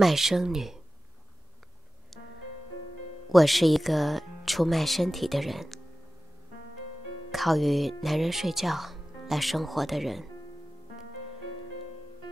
卖身女。我是一个出卖身体的人，靠与男人睡觉来生活的人。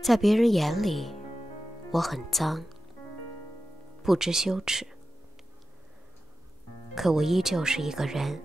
在别人眼里，我很脏，不知羞耻。可我依旧是一个人，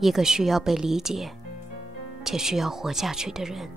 一个需要被理解，且需要活下去的人。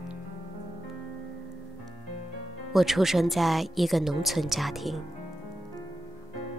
我出生在一个农村家庭。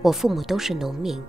我父母都是农民。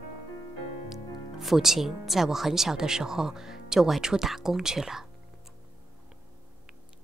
父亲在我很小的时候就外出打工去了，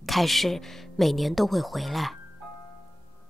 开始每年都会回来，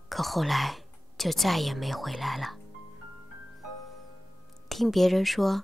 可后来就再也没回来了。听别人说，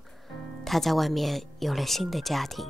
他在外面有了新的家庭。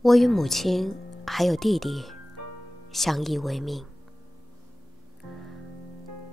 我与母亲还有弟弟相依为命。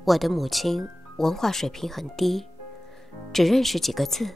我的母亲。文化水平很低，只认识几个字。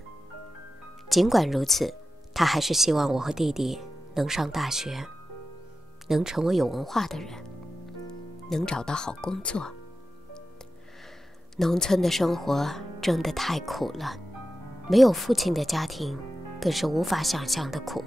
尽管如此，她还是希望我和弟弟能上大学，能成为有文化的人，能找到好工作。农村的生活真的太苦了，没有父亲的家庭更是无法想象的苦。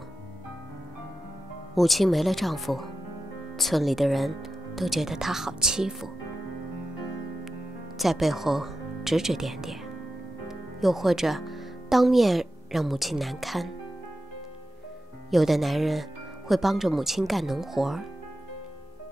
母亲没了丈夫，村里的人都觉得她好欺负。在背后指指点点，又或者当面让母亲难堪。有的男人会帮着母亲干农活儿，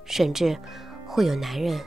甚至会有男人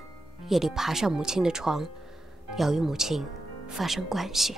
夜里爬上母亲的床，要与母亲发生关系。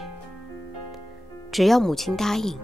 只要母亲答应，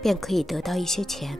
便可以得到一些钱。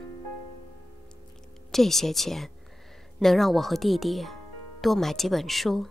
这些钱能让我和弟弟多买几本书。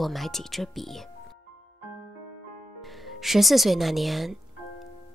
多买几支笔。十四岁那年，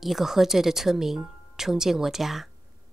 一个喝醉的村民冲进我家，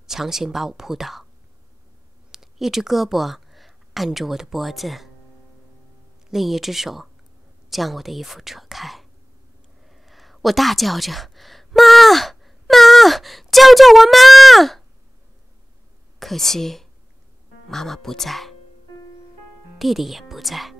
强行把我扑倒，一只胳膊按住我的脖子，另一只手将我的衣服扯开。我大叫着：“妈妈，救救我妈！”可惜，妈妈不在，弟弟也不在。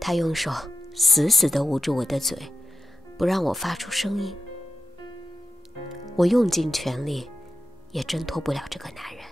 他用手死死地捂住我的嘴，不让我发出声音。我用尽全力，也挣脱不了这个男人。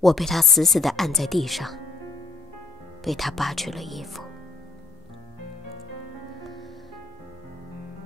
我被他死死地按在地上，被他扒去了衣服。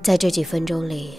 在这几分钟里，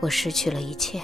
我失去了一切：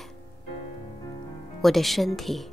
我的身体，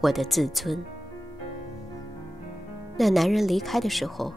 我的自尊。那男人离开的时候，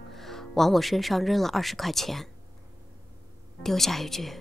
往我身上扔了二十块钱，丢下一句：“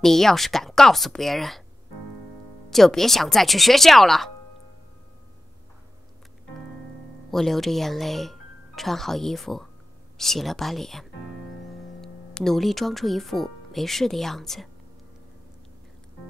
你要是敢告诉别人，就别想再去学校了。”我流着眼泪，穿好衣服，洗了把脸，努力装出一副没事的样子，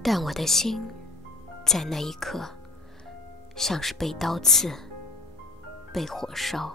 但我的心，在那一刻，像是被刀刺。被火烧，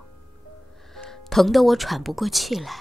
疼得我喘不过气来。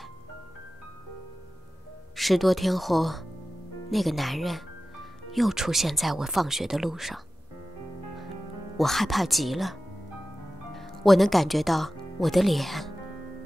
十多天后，那个男人又出现在我放学的路上。我害怕极了。我能感觉到我的脸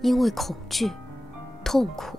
因为恐惧、痛苦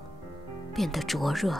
变得灼热、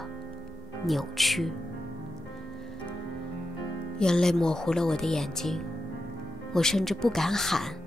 扭曲，眼泪模糊了我的眼睛。我甚至不敢喊。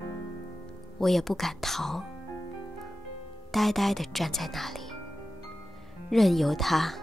我也不敢逃，呆呆地站在那里，任由他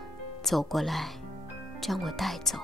走过来，将我带走。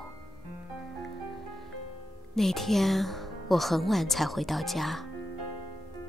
那天我很晚才回到家，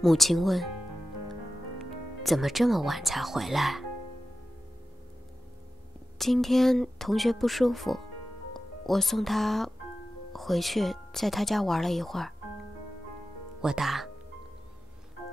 母亲问：“怎么这么晚才回来？”今天同学不舒服，我送他回去，在他家玩了一会儿。我答。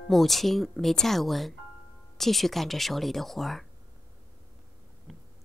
母亲没再问，继续干着手里的活儿。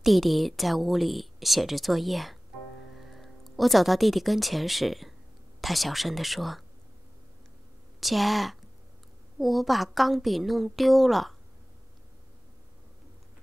弟弟在屋里写着作业。我走到弟弟跟前时，他小声地说：“姐，我把钢笔弄丢了。”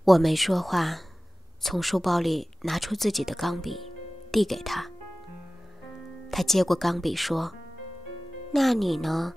我没说话，从书包里拿出自己的钢笔，递给他。他接过钢笔说：“那你呢？”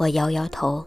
我摇摇头，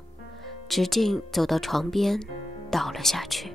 直径走到床边，倒了下去。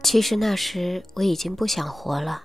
其实那时我已经不想活了，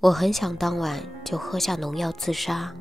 我很想当晚就喝下农药自杀。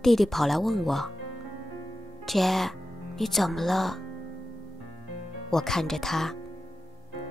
弟弟跑来问我：“姐，你怎么了？”我看着他，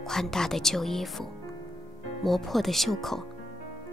宽大的旧衣服，磨破的袖口，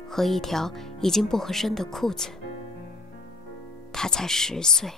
和一条已经不合身的裤子。他才十岁。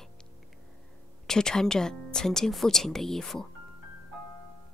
却穿着曾经父亲的衣服，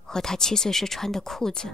和他七岁时穿的裤子，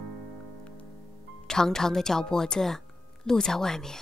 长长的脚脖子露在外面。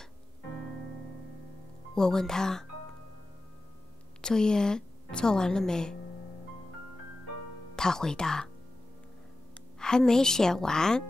我问他：“作业做完了没？”他回答：“还没写完。”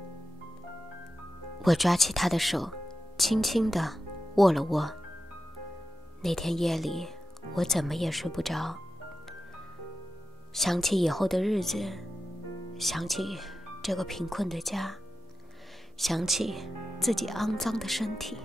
我抓起他的手，轻轻的握了握。那天夜里，我怎么也睡不着。想起以后的日子，想起这个贫困的家，想起自己肮脏的身体，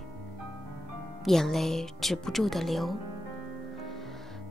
眼泪止不住的流。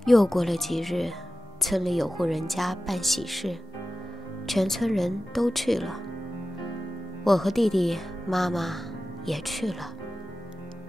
又过了几日，村里有户人家办喜事，全村人都去了。我和弟弟、妈妈也去了。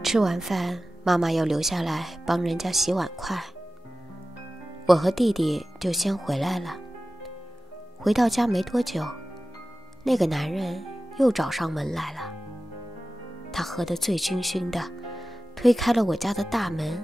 吃完饭，妈妈要留下来帮人家洗碗筷。我和弟弟就先回来了。回到家没多久，那个男人又找上门来了。他喝得醉醺醺的，推开了我家的大门。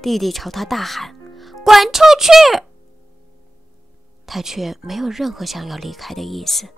弟弟朝他大喊：“滚出去！”他却没有任何想要离开的意思。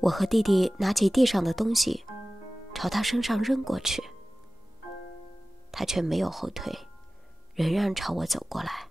我和弟弟拿起地上的东西，朝他身上扔过去，他却没有后退。仍然朝我走过来，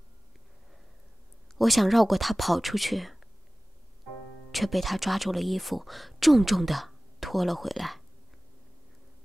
我想绕过他跑出去，却被他抓住了衣服，重重的拖了回来，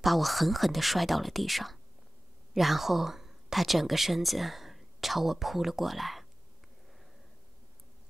把我狠狠的摔到了地上，然后他整个身子朝我扑了过来，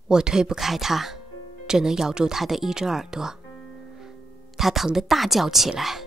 我推不开他，只能咬住他的一只耳朵，他疼得大叫起来，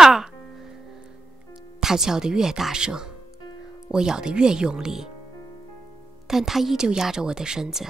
啊！他叫得越大声。我咬得越用力，但他依旧压着我的身子，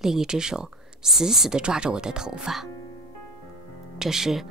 另一只手死死地抓着我的头发。这时，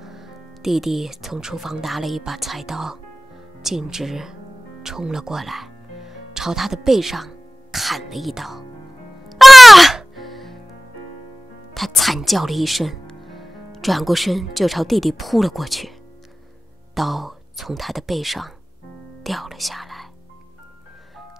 弟弟从厨房拿了一把菜刀，径直冲了过来，朝他的背上砍了一刀。啊！他惨叫了一声，转过身就朝弟弟扑了过去，刀从他的背上掉了下来。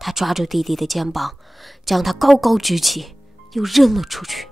他抓住弟弟的肩膀，将他高高举起，又扔了出去。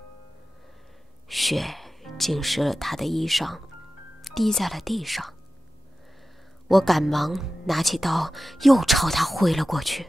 血浸湿了他的衣裳，滴在了地上。我赶忙拿起刀，又朝他挥了过去。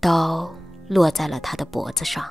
刀落在了他的脖子上，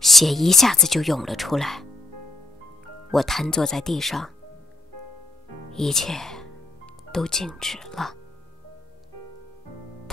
血一下子就涌了出来。我瘫坐在地上，一切都静止了。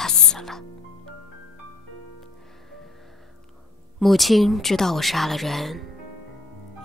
死了。母亲知道我杀了人，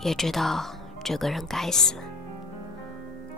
也知道这个人该死。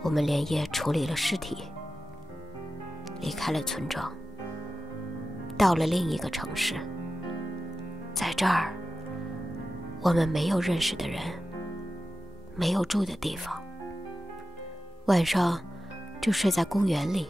我们连夜处理了尸体，离开了村庄，到了另一个城市。在这儿，我们没有认识的人，没有住的地方，晚上就睡在公园里，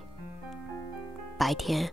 白天。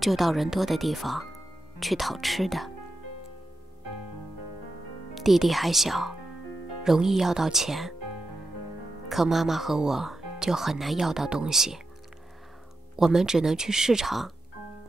就到人多的地方去讨吃的。弟弟还小，容易要到钱，可妈妈和我就很难要到东西。我们只能去市场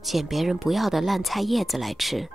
捡别人不要的烂菜叶子来吃。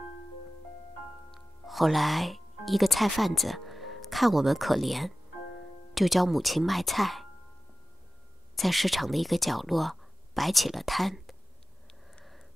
后来，一个菜贩子看我们可怜，就教母亲卖菜，在市场的一个角落摆起了摊。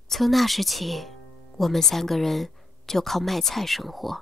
从那时起，我们三个人就靠卖菜生活。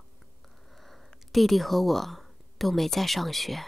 弟弟和我都没再上学，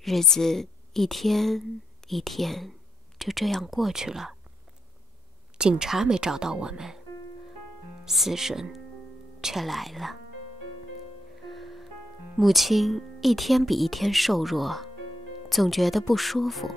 日子一天一天就这样过去了。警察没找到我们，死神却来了。母亲一天比一天瘦弱，总觉得不舒服，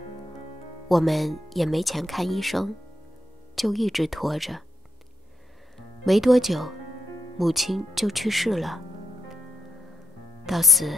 我们也没钱看医生。就一直拖着。没多久，母亲就去世了。到死，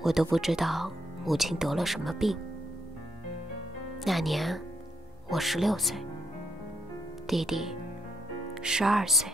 我都不知道母亲得了什么病。那年，我十六岁，弟弟十二岁。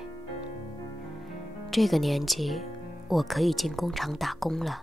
这个年纪，我可以进工厂打工了。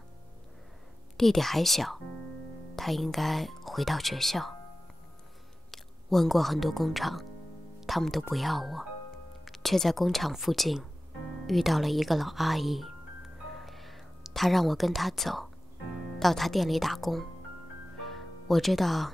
弟弟还小，他应该回到学校。问过很多工厂，他们都不要我，却在工厂附近遇到了一个老阿姨。她让我跟她走，到她店里打工。我知道。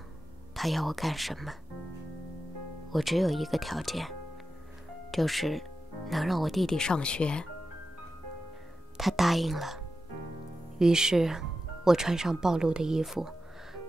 她要我干什么？我只有一个条件，就是能让我弟弟上学。他答应了。于是，我穿上暴露的衣服，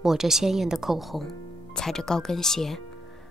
抹着鲜艳的口红，踩着高跟鞋，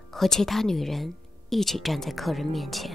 和其他女人一起站在客人面前，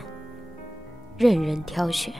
任人挑选，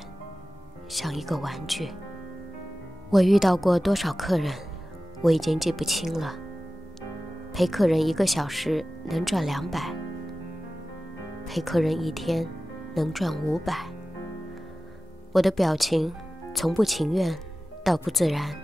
像一个玩具。我遇到过多少客人，我已经记不清了。陪客人一个小时能赚两百，陪客人一天能赚五百。我的表情从不情愿到不自然，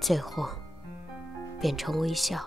最后变成微笑。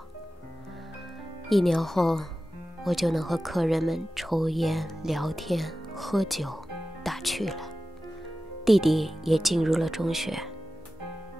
一年后，我就能和客人们抽烟、聊天、喝酒、打趣了。弟弟也进入了中学，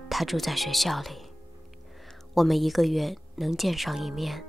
他住在学校里。我们一个月。能见上一面，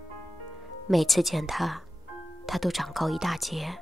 每次见他，他都长高一大截。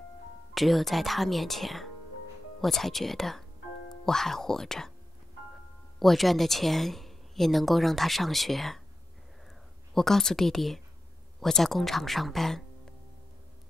只有在他面前，我才觉得我还活着。我赚的钱也能够让他上学。我告诉弟弟，我在工厂上班，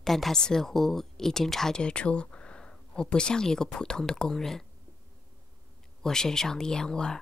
但他似乎已经察觉出我不像一个普通的工人。我身上的烟味儿，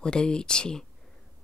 我的语气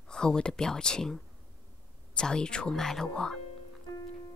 和我的表情。早已出卖了我。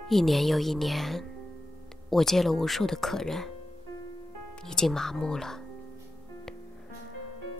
一年又一年，我接了无数的客人，已经麻木了。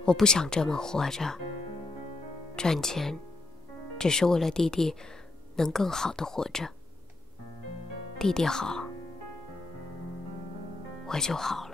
我不想这么活着。赚钱，只是为了弟弟能更好的活着。弟弟好，我就好了。